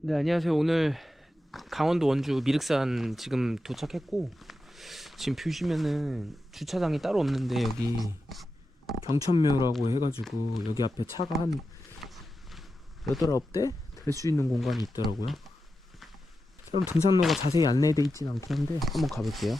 네, 안녕하세요. 오늘 강원도 원주 미륵산 지금 도착했고 지금 보시면은 주차장이 따로 없는데 여기 경천묘라고 해가지고 여기 앞에 차가 한 여덟 아홉 대될 수 있는 공간이 있더라고요. 그럼 등산로가 자세히 안내돼 있진 않긴 한데 한번 가볼게요.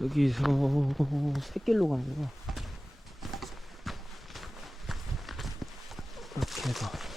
여기서 샛길로 가는 거야. 이렇게 해서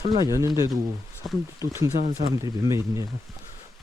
설날 연휴인데도 사람 또 등산하는 사람들이 몇몇 있네요.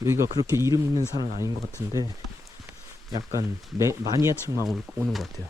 여기가 그렇게 이름 있는 산은 아닌 것 같은데 약간 매, 마니아층만 올- 오는 것 같아요.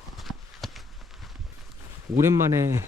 오랜만에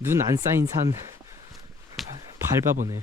눈 안 쌓인 산 밟아보네.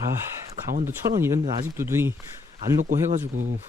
아 강원도 철원 이런 데는 아직도 눈이 안 녹고 해가지고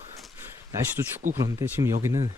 날씨도 춥고 그런데 지금 여기는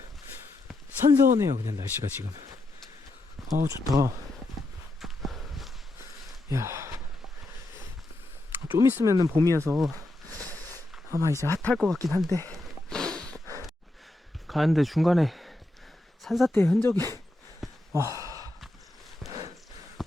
선선해요 그냥 날씨가 지금. 아 좋다. 야, 좀 있으면은 봄이어서 아마 이제 핫할 것 같긴 한데 가는데 중간에 산사태의 흔적이 와,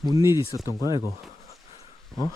뭔 일이 있었던 거야 이거? 어?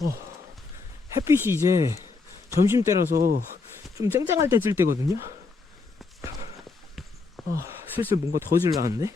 어, 햇빛이 이제 점심 때라서 좀 쨍쨍할 때 찔 때거든요. 아, 슬슬 뭔가 더 질라는데?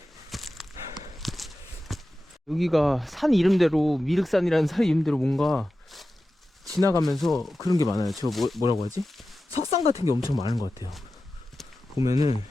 여기가 산 이름대로 미륵산이라는 산 이름대로 뭔가 지나가면서 그런 게 많아요. 저 뭐, 뭐라고 하지? 석상 같은 게 엄청 많은 것 같아요. 보면은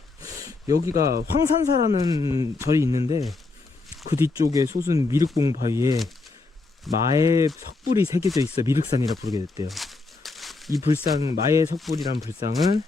여기가 황산사라는 절이 있는데 그 뒤쪽에 솟은 미륵봉 바위에 마의 석불이 새겨져 있어 미륵산이라 부르게 됐대요. 이 불상 마의 석불이란 불상은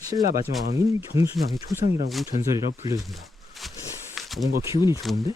신라 마지막 왕인 경순왕의 초상이라고 전설이라고 불려진다. 어, 뭔가 기분이 좋은데?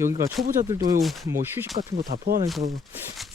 여기가 초보자들도 뭐 휴식 같은 거 다 포함해서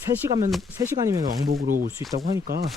3시간면 3시간이면 왕복으로 올 수 있다고 하니까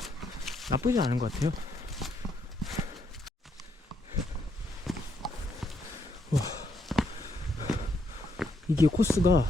나쁘지 않은 것 같아요. 와. 이게 코스가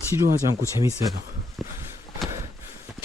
지루하지 않고 재밌어요.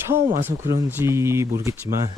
처음 와서 그런지 모르겠지만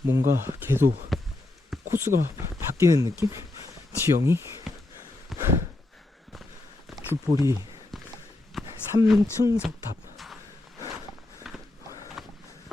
뭔가 계속 코스가 바뀌는 느낌? 지형이? 주폴이 3층 석탑.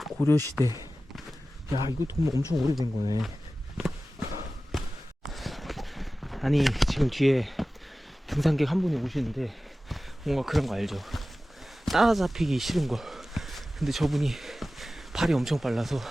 고려시대. 야 이거 정말 엄청 오래된 거네. 아니 지금 뒤에 등산객 한 분이 오시는데 뭔가 그런 거 알죠? 따라잡히기 싫은 거 근데 저분이 발이 엄청 빨라서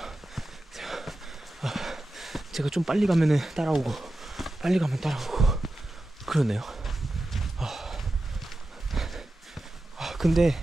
아, 제가 좀 빨리 가면은 따라오고 빨리 가면 따라오고 그러네요. 아, 아, 근데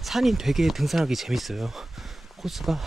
산이 되게 등산하기 재밌어요. 코스가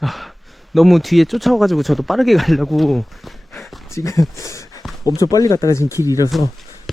아, 너무 뒤에 쫓아와가지고 저도 빠르게 가려고 지금 엄청 빨리 갔다가 지금 길 잃어서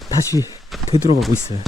다시 되돌아가고 있어요.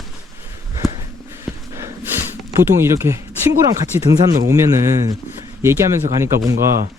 보통 이렇게 친구랑 같이 등산을 오면은 얘기하면서 가니까 뭔가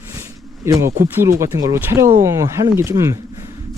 이런 거 고프로 같은 걸로 촬영하는 게 좀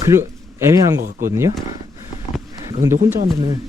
그러 애매한 것 같거든요. 근데 혼자 하면은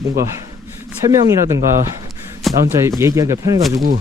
뭔가 설명이라든가 나 혼자 얘기하기가 편해가지고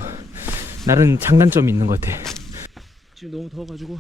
나름 장단점이 있는 것 같아. 지금 너무 더워가지고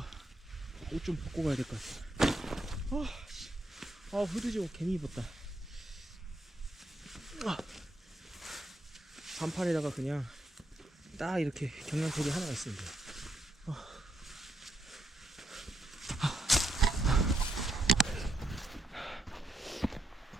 옷 좀 벗고 가야 될 것 같아. 아, 씨. 아 후드지 옷 괜히 입었다. 아. 반팔에다가 그냥 딱 이렇게 경량턱이 하나가 있습니다.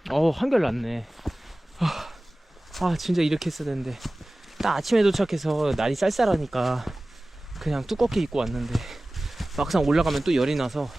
어, 한결 낫네. 아, 아, 진짜 이렇게 했어야 되는데. 딱 아침에 도착해서 날이 쌀쌀하니까 그냥 두껍게 입고 왔는데 막상 올라가면 또 열이 나서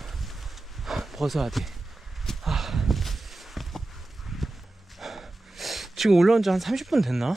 벗어야 돼. 아. 지금 올라온 지 한 30분 됐나?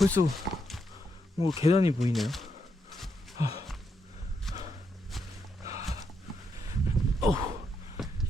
벌써 뭐 계단이 보이네요. 아. 어,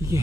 이게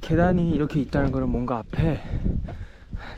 계단이 이렇게 있다는 거는 뭔가 앞에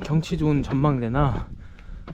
경치 좋은 전망대나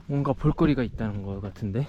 뭔가 볼거리가 있다는 거 같은데.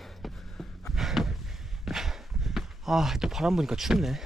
아, 또 바람 부니까 춥네.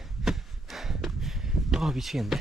아, 미치겠네.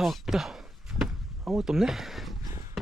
다 왔다. 아무것도 없네?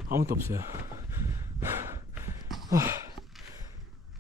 아무것도 없어요. 아,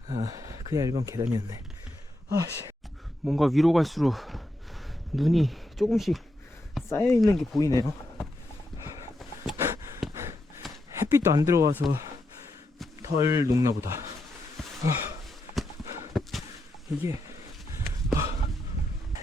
아 그야 일반 계단이었네. 아, 씨. 뭔가 위로 갈수록 눈이 조금씩 쌓여 있는 게 보이네요. 햇빛도 안 들어와서 덜 녹나 보다. 아, 이게 아,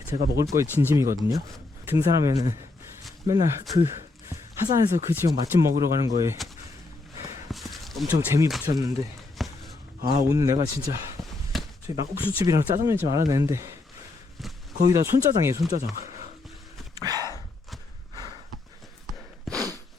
제가 먹을 거에 진심이거든요. 등산하면은 맨날 그 하산해서 그 지역 맛집 먹으러 가는 거에 엄청 재미 붙였는데 아 오늘 내가 진짜 저희 막국수집이랑 짜장면집 알아내는데 거의 다 손짜장이에요 손짜장.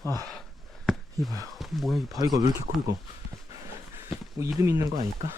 아 이봐요. 뭐야 이 바위가 왜 이렇게 커 이거? 뭐 이름 있는 거 아닐까?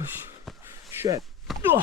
아씨 쉣 우와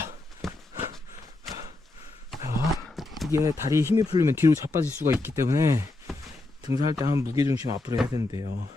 자, 이게 다리에 힘이 풀리면 뒤로 자빠질 수가 있기 때문에 등산할 때 한 무게중심 앞으로 해야 된대요.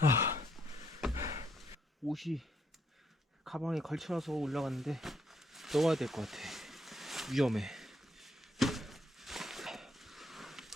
아, 옷이 가방에 걸쳐놔서 올라갔는데 넣어야 될 것 같아. 위험해.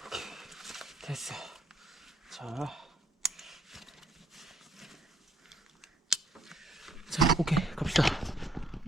오케이. 됐어. 자. 자, 오케이, 갑시다.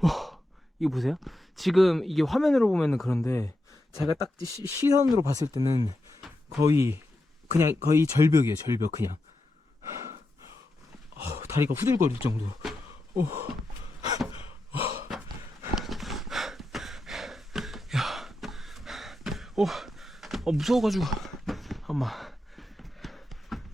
와, 이거 보세요. 지금 이게 화면으로 보면은 그런데 제가 딱 시, 시선으로 봤을 때는 거의 그냥 거의 절벽이에요, 절벽 그냥. 어, 다리가 후들거릴 정도. 오. 어. 야, 어, 어 무서워가지고 엄마.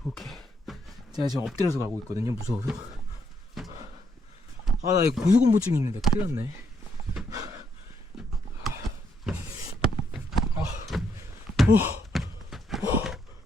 오케이. 제가 지금 엎드려서 가고 있거든요, 무서워서. 아, 나 이거 고소공포증 있는데 큰일 났네. 어, 어,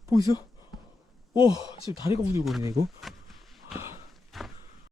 보이세요? 오, 지금 다리가 후들거리네, 이거.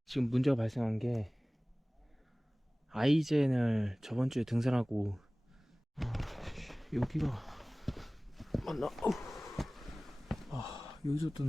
지금 문제가 발생한 게, 아이젠을 저번 주에 등산하고, 아, 여기가, 맞나? 어우. 아, 여기서 또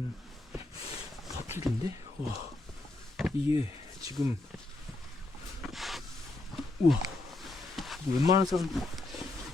사투리인데? 와, 이게 지금 우와 웬만한 사람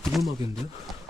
위험하겠는데요?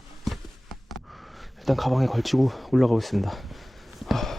일단 가방에 걸치고 올라가고 있습니다 아,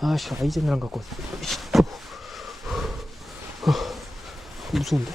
아씨 아이젠이랑 갖고 왔어 씨, 어, 어, 무서운데?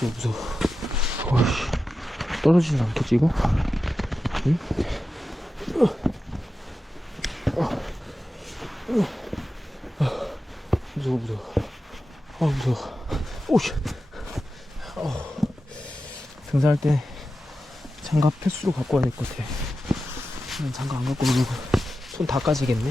무서워 무서워 어이씨 떨어지진 않겠지 이거? 응? 무서워 무서워 아 무서워 오씨 어. 등산할 때 장갑 필수로 갖고 와야 될 것 같아 난 장갑 안 갖고 오고. 손 다 까지겠네?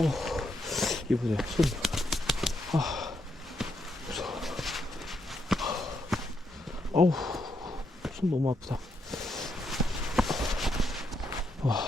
어. 보자 손. 아, 무서워. 어우 손 너무 아프다. 와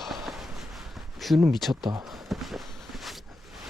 뷰는 미쳤다.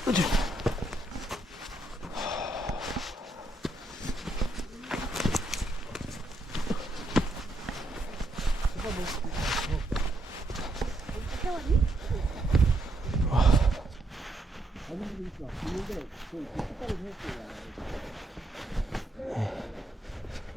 어디?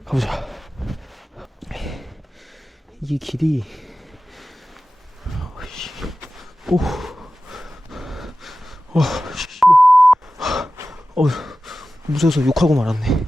가보자. 이게 길이, 어이씨, 오, 와, 씨, 어, 무서워서 욕하고 말았네.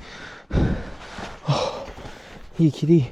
아, 이 길이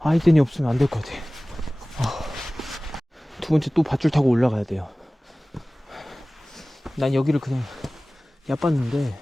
아이덴이 없으면 안 될 것 같아. 아, 두 번째 또 밧줄 타고 올라가야 돼요. 난 여기를 그냥 얕봤는데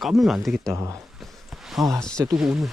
까불면 안 되겠다. 아 진짜 또 오늘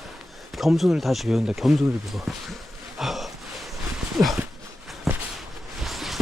겸손을 다시 배운다. 겸손을 배워. 아, 야.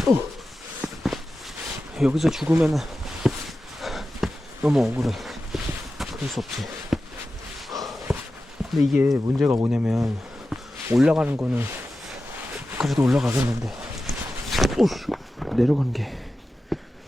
어. 여기서 죽으면 너무 억울해. 그럴 수 없지. 근데 이게 문제가 뭐냐면 올라가는 거는 그래도 올라가겠는데 오, 내려가는 게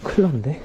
큰일 났는데.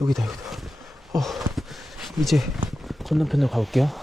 여기다 여기다 어. 이제 건너편으로 가볼게요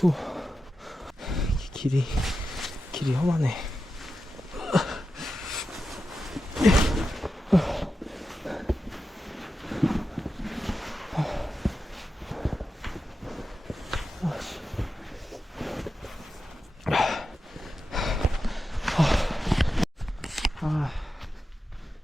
무서워. 이 길이 길이 험하네. 아,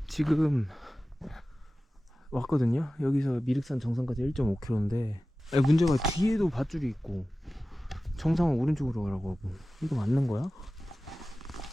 지금 왔거든요. 여기서 미륵산 정상까지 1.5km인데 문제가 뒤에도 밧줄이 있고 정상은 오른쪽으로 가라고 하고 이거 맞는 거야?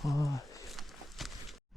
아,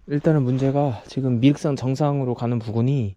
일단은 문제가 지금 미륵산 정상으로 가는 부분이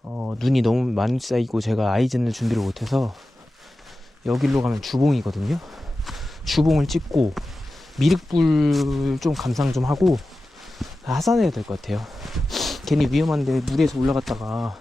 어, 눈이 너무 많이 쌓이고 제가 아이젠을 준비를 못해서 여기로 가면 주봉이거든요. 주봉을 찍고 미륵불 좀 감상 좀 하고 하산해야 될 것 같아요. 괜히 위험한데 물에서 올라갔다가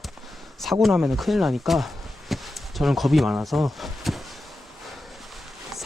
사고 나면 큰일 나니까 저는 겁이 많아서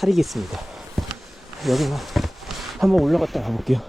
사리겠습니다. 여기만 한번 올라갔다 가볼게요.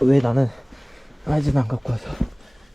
왜 나는 아이젠 안 갖고 와서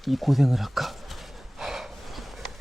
이 고생을 할까?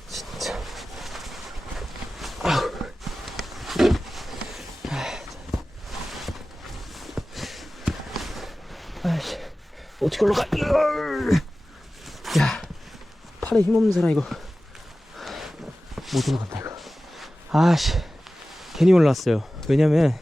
진짜. 아우. 아이씨. 어떻게 올라가? 야, 팔에 힘없는 사람 이거 못 올라간다 이거. 아씨, 괜히 올라왔어요. 왜냐면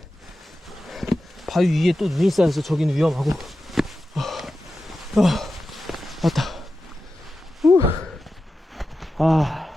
바위 위에 또 눈이 쌓여서 저기는 위험하고. 아, 아, 왔다. 후. 아,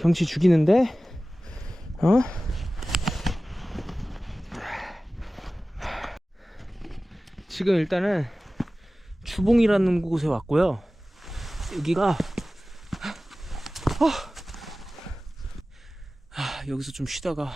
경치 죽이는데, 어? 지금 일단은 주봉이라는 곳에 왔고요. 여기가 아, 아, 여기서 좀 쉬다가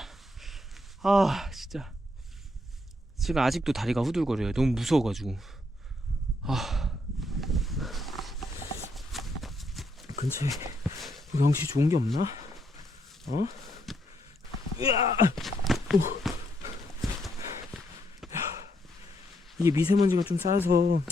아 진짜 지금 아직도 다리가 후들거려요. 너무 무서워가지고 아 근처에 경치 좋은 게 없나? 어? 으아! 오. 이게 미세먼지가 좀 쌓여서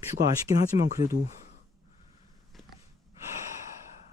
뷰가 아쉽긴 하지만 그래도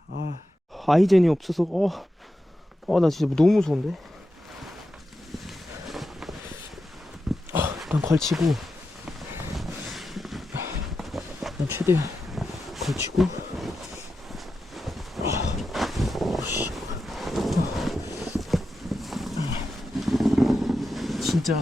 아 아이젠이 없어서 어, 어, 나 진짜 너무 무서운데 어, 일단 걸치고 최대한 걸치고. 진짜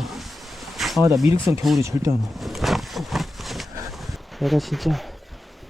아 나 미륵산 겨울에 절대 안 와. 내가 진짜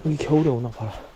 여기 겨울에 오나? 어.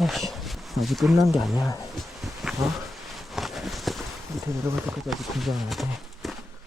아씨 아직 끝난 게 아니야. 어? 밑에 내려갈 때까지 아직 긴장을 안 해.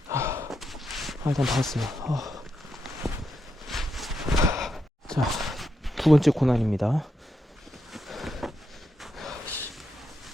아, 일단 다 왔어요. 아. 자, 두 번째 고난입니다.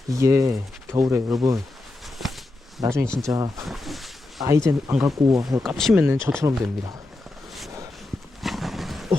이게 겨울에 여러분 나중에 진짜 아이젠 안 갖고 와서 깝치면은 저처럼 됩니다. 어,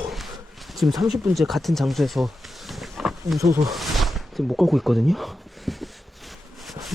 지금 30분째 같은 장소에서 무서워서 지금 못 가고 있거든요.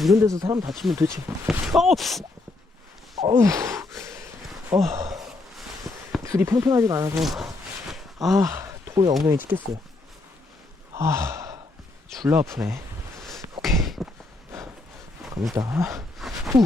이런 데서 사람 다치면 도대체 어, 어우, 어, 줄이 팽팽하지가 않아서 아 토에 엉덩이 찍혔어요. 아 줄라 아프네. 오케이 갑니다. 후.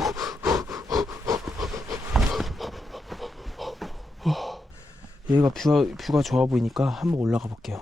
여기가 뷰가, 뷰가 좋아 보이니까 한번 올라가 볼게요.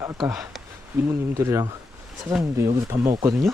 아까 이모님들이랑 사장님도 여기서 밥 먹었거든요.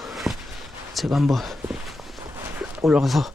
제가 한번 올라가서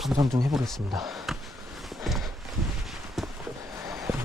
감상 좀 해보겠습니다.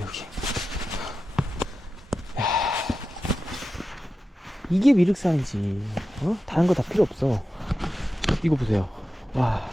여기. 야, 이게 미륵산이지. 어? 다른 거 다 필요 없어. 이거 보세요. 와.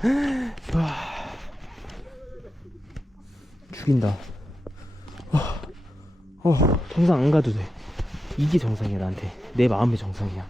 와. 죽인다. 어, 어, 정상 안 가도 돼. 이게 정상이야, 나한테. 내 마음의 정상이야.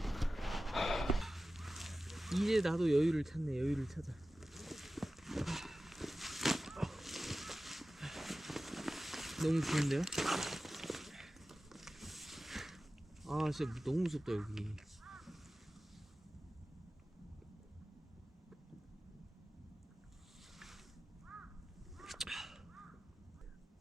이제 나도 여유를 찾네, 여유를 찾아. 너무 좋은데요? 아 진짜 너무 무섭다 여기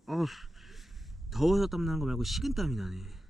어 더워서 땀나는 거 말고 식은 땀이 나네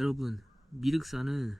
여러분 미륵산은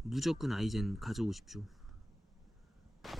무조건 아이젠 가져오십시오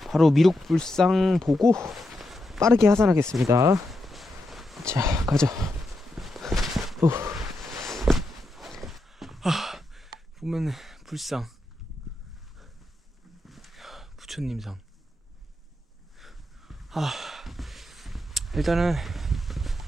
바로 미륵불상 보고 빠르게 하산하겠습니다. 자 가자. 후. 아, 보면은 불상. 부처님상. 아 일단은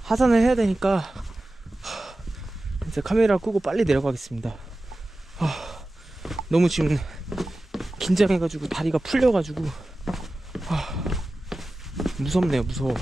하산을 해야 되니까 하, 이제 카메라 끄고 빨리 내려가겠습니다. 아, 너무 지금 긴장해가지고 다리가 풀려가지고 아, 무섭네요 무서워.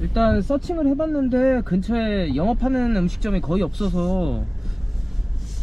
일단 서칭을 해봤는데 근처에 영업하는 음식점이 거의 없어서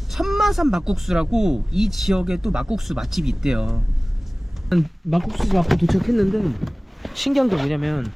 천마산 막국수라고 이 지역에 또 막국수 맛집이 있대요. 막국수 집 앞에 도착했는데 신기한 게 뭐냐면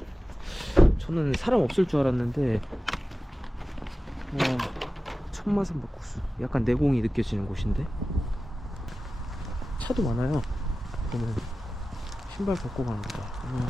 저는 사람 없을 줄 알았는데 와 천마산 막국수. 약간 내공이 느껴지는 곳인데? 차도 많아요. 보면 신발 벗고 가는 거다. 음.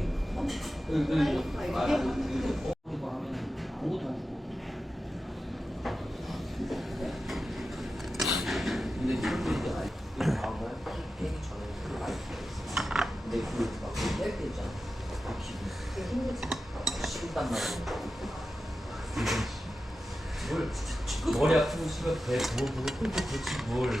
머리 아프고 싶어 배 부어 부어 끊고 그렇지 뭘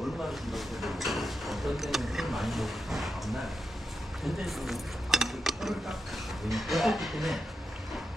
얼마나 준다고 어떤 때는 술 많이 먹고 다음날 혀를 딱 두껍기 때문에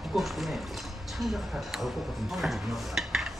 두껍기 때문에 창자가 다 나올 것 같은 처음에 누나가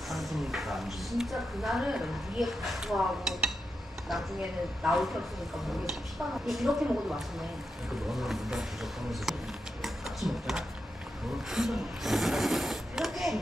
한숨이니까 안 주. 진짜 그날은 위에 가수하고 나중에는 나올 게 없으니까 목에서 피가 나. 이렇게 먹어도 맛있네. 그러니까 너는 문장 부족하면서 같이 먹잖아. 이렇게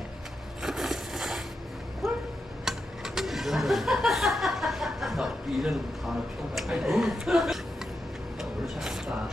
나 이래는 다 피곤해. 나 원래 잘했다.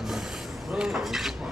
그래 좋아.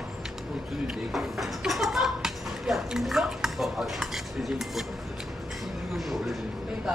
우리 둘이 네 개. 야 진짜? 어, 아, 대진 그거 신경도 원래 지는 거. 그러니까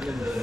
1년 전에.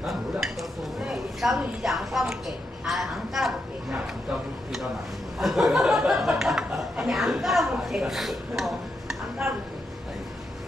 난 원래 안 땄어. 그래, 나도 이제 안 까볼게. 아 안 깔아볼게. 그냥 안 따블기가 나는 거야. 아니 안 깔아볼게. 어안 깔아볼게. 아니,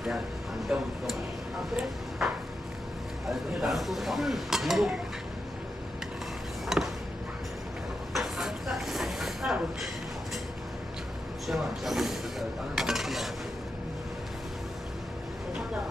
그냥 안 따블기가 많아. 아 그래? 아니, 근데 나는 또 막, 운동 안 깔, 아니 안 깔아볼게. 취향 안 취하고 다른 사람 취향. 내 상자가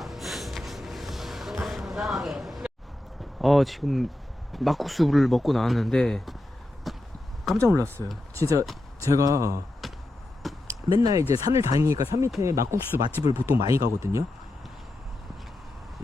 너무 당당하게. 어 지금 막국수를 먹고 나왔는데 깜짝 놀랐어요. 진짜 제가 맨날 이제 산을 다니니까 산 밑에 막국수 맛집을 보통 많이 가거든요.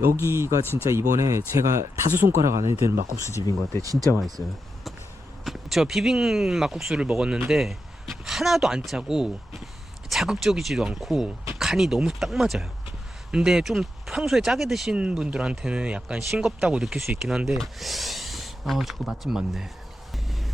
여기가 진짜 이번에 제가 다섯 손가락 안에 드는 막국수 집인 것 같아요. 진짜 맛있어요. 저 비빔 막국수를 먹었는데 하나도 안 짜고 자극적이지도 않고 간이 너무 딱 맞아요. 근데 좀 평소에 짜게 드신 분들한테는 약간 싱겁다고 느낄 수 있긴 한데 아 저거 맛집 맞네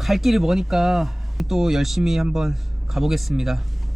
갈 길이 머니까 또 열심히 한번 가보겠습니다